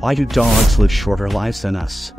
Why do dogs live shorter lives than us?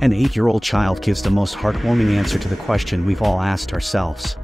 An eight year old child gives the most heartwarming answer to the question we've all asked ourselves.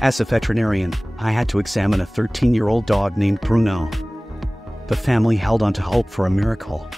As a veterinarian, I had to examine a 13 year old dog named Bruno. The family held on to hope for a miracle.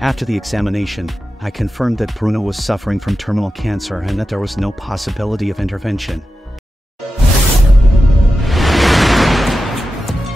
After the examination, I confirmed that Bruno was suffering from terminal cancer and that there was no possibility of intervention.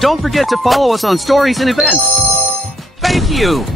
Don't forget to follow us on stories and events. Thank you!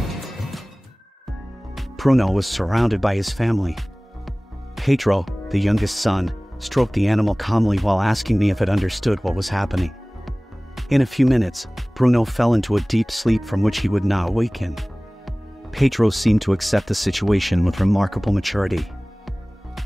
Bruno was surrounded by his family. Pedro, the youngest son, stroked the animal calmly while asking me if it understood what was happening. In a few minutes, Bruno fell into a deep sleep from which he would not awaken. Pedro seemed to accept the situation with remarkable maturity.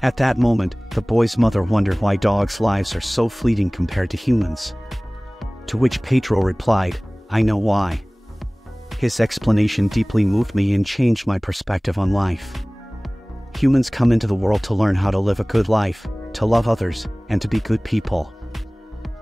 At that moment, the boy's mother wondered why dogs' lives are so fleeting compared to humans. To which Pedro replied, I know why. His explanation deeply moved me and changed my perspective on life. Humans come into the world to learn how to live a good life, to love others, and to be good people.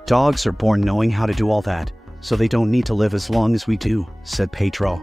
Dogs are born knowing how to do all that, so they don't need to live as long as we do, said Pedro.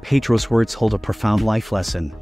Pedro's words hold a profound life lesson.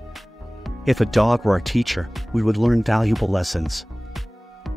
If a dog were our teacher, we would learn valuable lessons.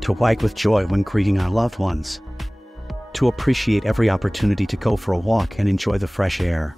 To wag with joy when greeting our loved ones to appreciate every opportunity to go for a walk and enjoy the fresh air,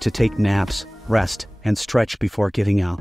to take naps, rest, and stretch before getting up,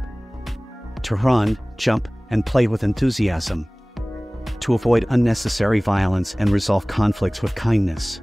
to run, jump, and play with enthusiasm, to avoid unnecessary violence and resolve conflicts with kindness,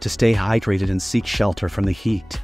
to stay hydrated and seek shelter from the heat,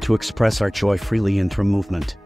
to express our joy freely and through movement,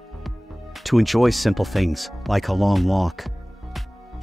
to enjoy simple things like a long walk,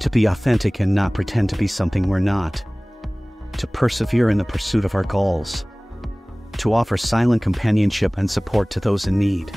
to be authentic and not pretend to be something we're not to persevere in the pursuit of our goals, to offer silent companionship and support to those in need.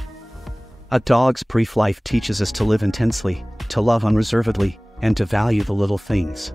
A dog's brief life teaches us to live intensely, to love unreservedly, and to value the little things.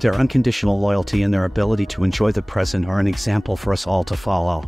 Their unconditional loyalty and their ability to enjoy the present are an example for us all to follow.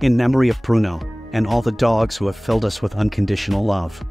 In memory of Bruno and all the dogs who have filled us with unconditional love.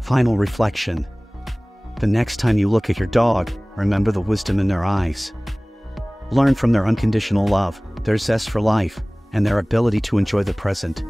Final reflection The next time you look at your dog, remember the wisdom in their eyes. Learn from their unconditional love, their zest for life, and their ability to enjoy the present.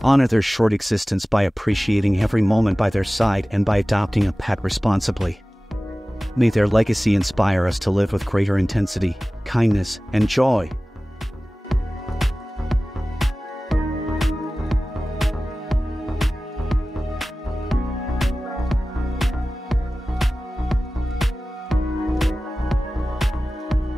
Honor their short existence by appreciating every moment by their side and by adopting a pet responsibly. May their legacy inspire us to live with greater intensity, kindness, and joy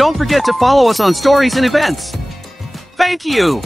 Don't forget to follow us on stories and events. Thank you!